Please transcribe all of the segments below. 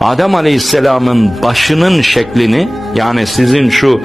Adem Aleyhisselam'ın başının şeklini yani sizin şu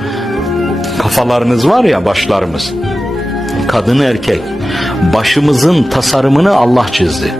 kafalarınız var ya başlarımız kadın erkek başımızın tasarımını Allah çizdi.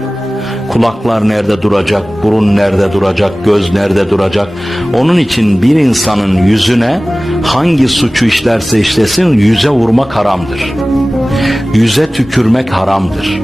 Kulaklar nerede duracak, burun nerede duracak, göz nerede duracak. Onun için bir insanın yüzüne hangi suçu işlerse işlesin yüze vurmak haramdır. Yüze tükürmek haramdır.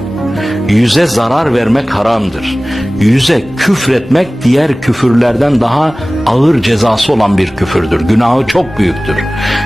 Yüze zarar vermek haramdır. Yüze küfretmek diğer küfürlerden daha ağır cezası olan bir küfürdür. Günahı çok büyüktür.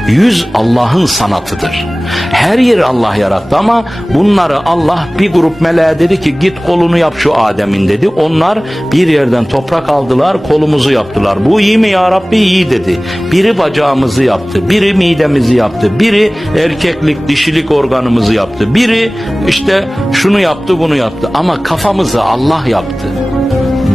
Yüz Allah'ın sanatıdır. Her yeri Allah yarattı ama bunları Allah bir grup meleğe dedi ki git kolunu yap şu Adem'in dedi. Onlar bir yerden toprak aldılar kolumuzu yaptılar. Bu iyi mi ya Rabbi iyi dedi. Biri bacağımızı yaptı, biri midemizi yaptı, biri erkeklik dişilik organımızı yaptı, biri işte şunu yaptı bunu yaptı ama kafamızı Allah yaptı.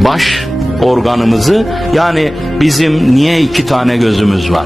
Baş organımızı yani bizim niye iki tane gözümüz var?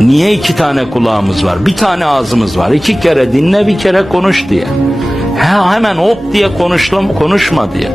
Niye iki tane kulağımız var? Bir tane ağzımız var. İki kere dinle bir kere konuş diye. He, hemen hop diye konuşma, konuşma diye.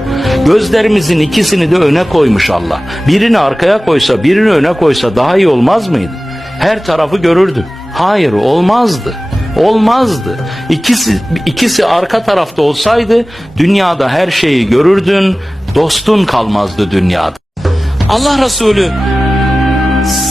Gözlerimizin ikisini de öne koymuş Allah. Birini arkaya koysa birini öne koysa daha iyi olmaz mıydı? Her tarafı görürdük. Hayır olmazdı. Olmazdı. İkisi, ikisi arka tarafta olsaydı dünyada her şeyi görürdün, dostun kalmazdı dünyada. Allah Resulü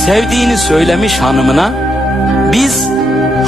sevdiğini söylemiş hanımına biz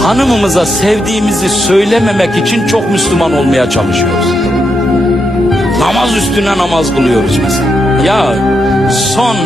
hanımımıza sevdiğimizi söylememek için çok Müslüman olmaya çalışıyoruz. Namaz üstüne namaz kılıyoruz mesela. Ya son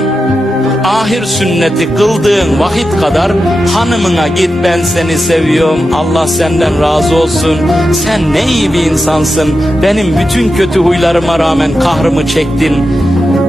ahir sünneti kıldığın vakit kadar hanımına git ben seni seviyorum. Allah senden razı olsun. Sen ne iyi bir insansın. Benim bütün kötü huylarıma rağmen kahrımı çektin.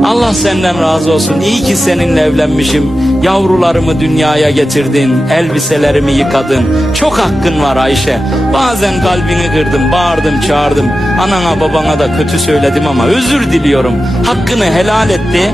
Allah senden razı olsun. İyi ki seninle evlenmişim. Yavrularımı dünyaya getirdin elbiselerimi yıkadın. Çok hakkın var Ayşe. Bazen kalbini kırdım bağırdım çağırdım. Anana babana da kötü söyledim ama özür diliyorum. Hakkını helal etti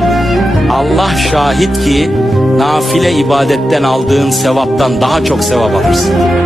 Allah şahit ki nafile ibadetten aldığın sevaptan daha çok sevap alırsın.